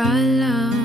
ka lang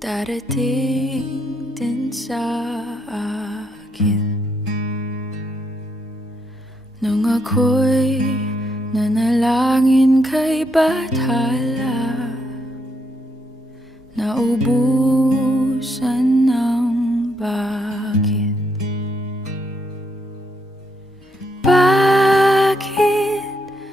Darating din sa akin. Nung ako'y nanalangin kay Bata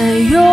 在勇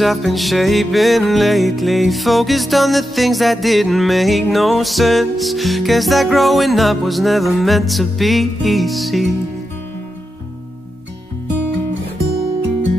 I've been shaping lately. Focused on the things that didn't make no sense. Guess that growing up was never meant to be easy.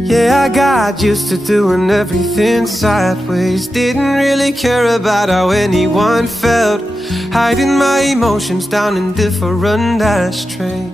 Yeah, I got used to doing everything sideways. Didn't really care about how anyone felt. Hiding my emotions down in different ashtrays.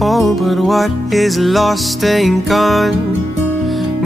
Oh, but what is lost ain't gone.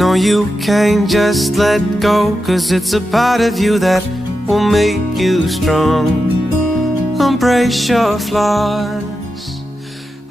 No, you can't just let go, cause it's a part of you that will make you strong. Embrace your flaws.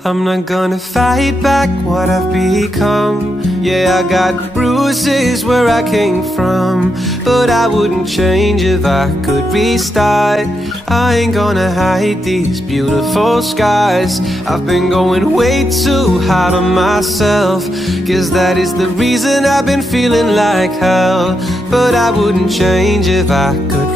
I'm not gonna fight back what I've become. Yeah, I got bruises where I came from, but I wouldn't change if I could restart. I ain't gonna hide these beautiful skies. I've been going way too hard on myself, cause that is the reason I've been feeling like hell. But I wouldn't change if I could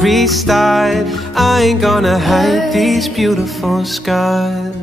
restart. I ain't gonna hide these beautiful scars.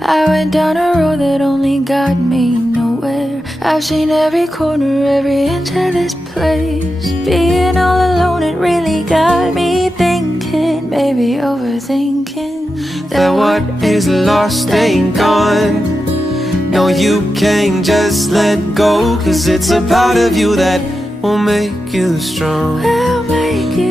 I went down a road that only got me nowhere. I've seen every corner, every inch of this place. Being all alone, it really got me thinking, maybe overthinking. that what is lost ain't gone. No, you can't just let go, cause it's a part of you that will make you strong. will make you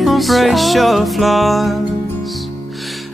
Embrace embrace your flaws.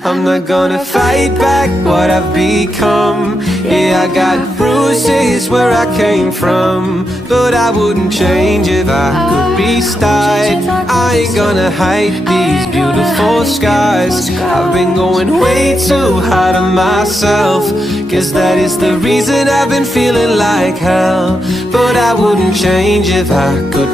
I'm not gonna fight back what I've become. Yeah, I got bruises where I came from, but I wouldn't change if I could be restart. I ain't gonna hide these beautiful scars. I've been going way too hard on myself, cause that is the reason I've been feeling like hell. But I wouldn't change if I could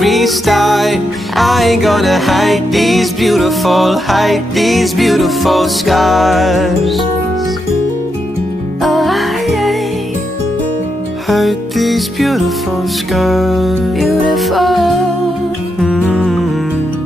restart. I ain't gonna hide these beautiful, hide these beautiful scars. Hide these beautiful scars. beautiful. Mm.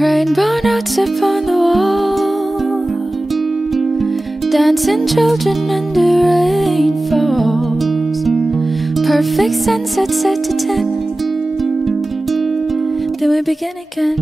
Rainbow notes upon the wall, dancing children under. Perfect sunset set to ten. Then we begin again.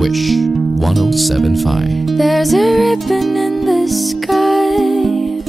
Wish 1075. There's a ribbon in the sky,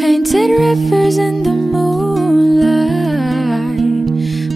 painted rivers in the moonlight.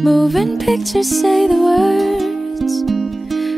Moving pictures say the words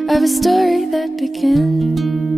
of a story that begins.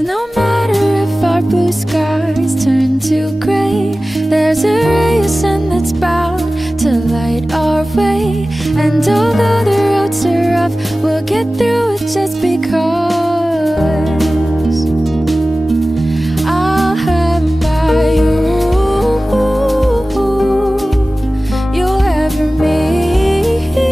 Cause no matter if our blue skies turn to gray, there's a ray of sun that's bound to light our way. And although the roads are rough, we'll get through it just because.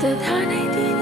的他内ถ้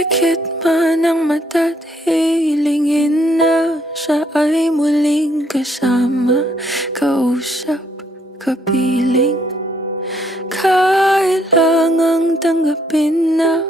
Pikit man ang mata't hilingin na Siya ay muling kasama? Kausap, kapiling. Kailangang tanggapin na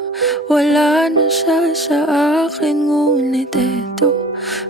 Wala na siya sa akin Ngunit eto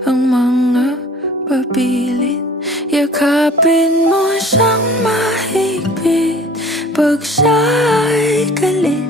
ang mga papilit Yakapin mo siyang mahigpit Pag siya ay galit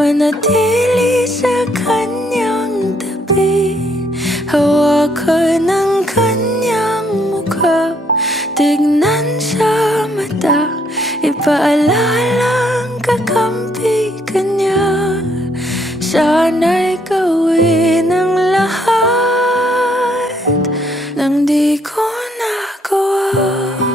Manatili sa kanyang tabi. Hawakan ang kanyang mukha. Tignan sa mata. Ipaalala ang kakampi kanya Sana'y gawin ang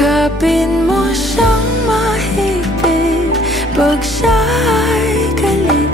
Yakapin mo siyang mahigpit. Pag siya ay galit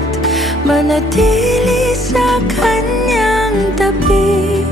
Manatili sa kanyang tabi.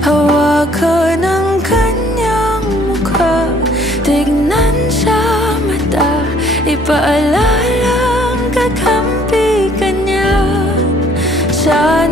Hawakan ang kanyang mukha. Tignan siya mata. Ipaalala ang kakampi kanya Siya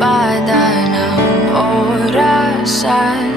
espada ng orasan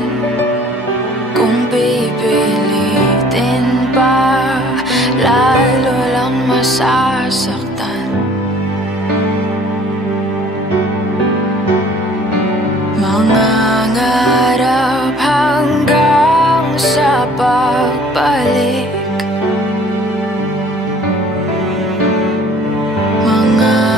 Kung pipilitin pa Lalo lang masasaktan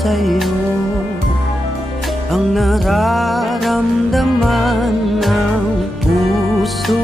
sa'yo. Ang nararamdaman ng puso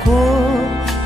ko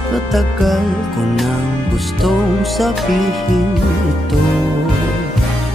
Matagal ko nang gustong sabihin ito.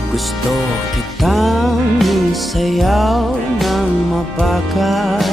Gusto kitang isayaw ng mabakal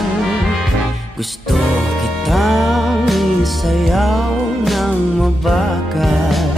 Gusto kitang isayaw ng mabakal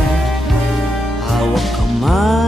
Hawak kamay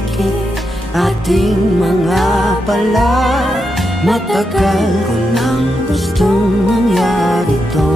paligid Ating mga pala. Matagal ko nang gustong mangyari to.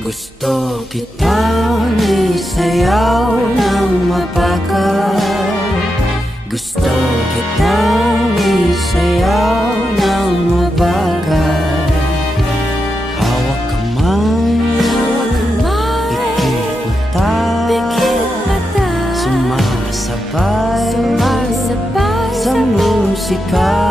Gusto kita isayaw ng mapakal. Gusto kita isayaw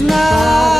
now.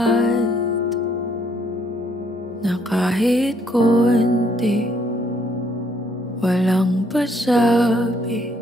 lahat Na kahit konti Walang pasabi.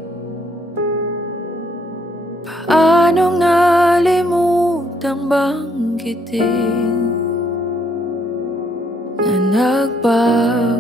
Paanong nalimutang banggitin Na nagbago?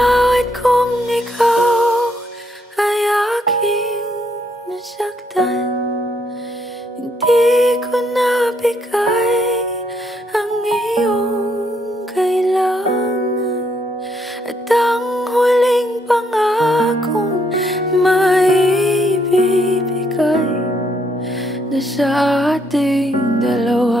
Sa ating dalawa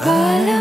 All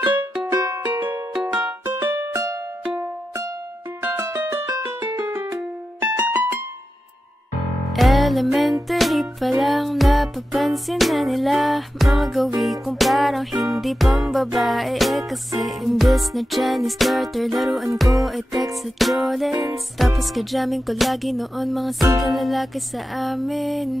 ka sa amin.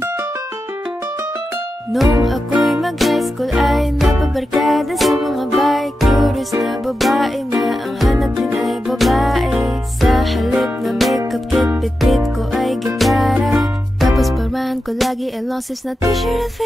Nung ako'y mag-high school ay napabarkada sa mga bay Curious na babae na ang hanap din ay babae. Sa halip na makeup kit, bitbit ko ay gitara. Tapos parmahan ko lagi ang loses na t-shirt. at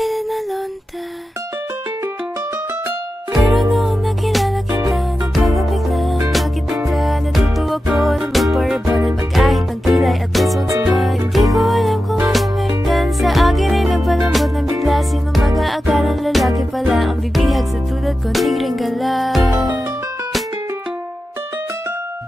magdala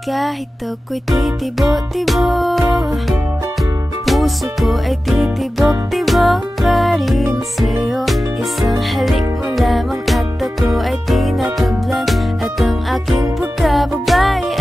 Kahit ako'y titibo-tibo Puso ko ay titibok-tibok pa rin sa'yo. Isang halik mo lamang at ako ay tinatablan At ang aking pagkababae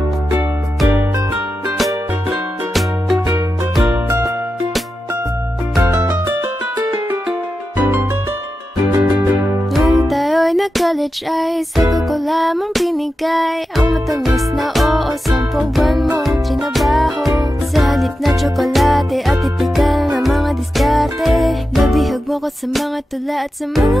Some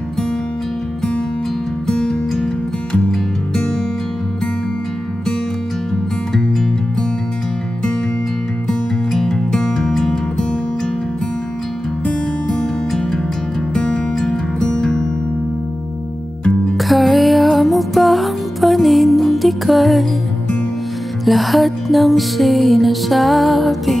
lahat ng sinasabi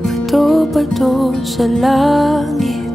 Pato-pato sa langit?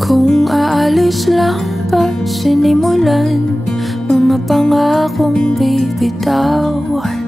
Kung aalis lang pa sinimulan Mga pangakong bibitawan.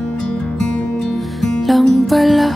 Lang pala.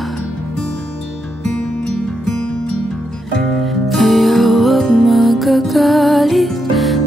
Kaya huwag magagalit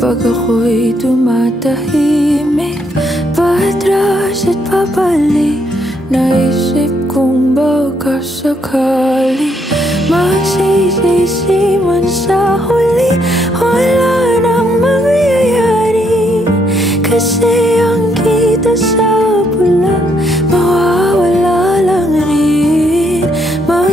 Pag ako'y tumatahi.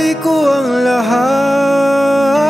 Binigay ko ang lahat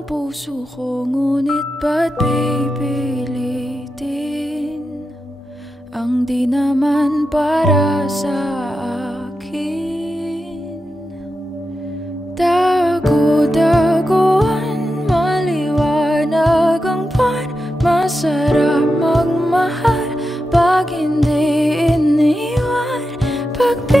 bırak beni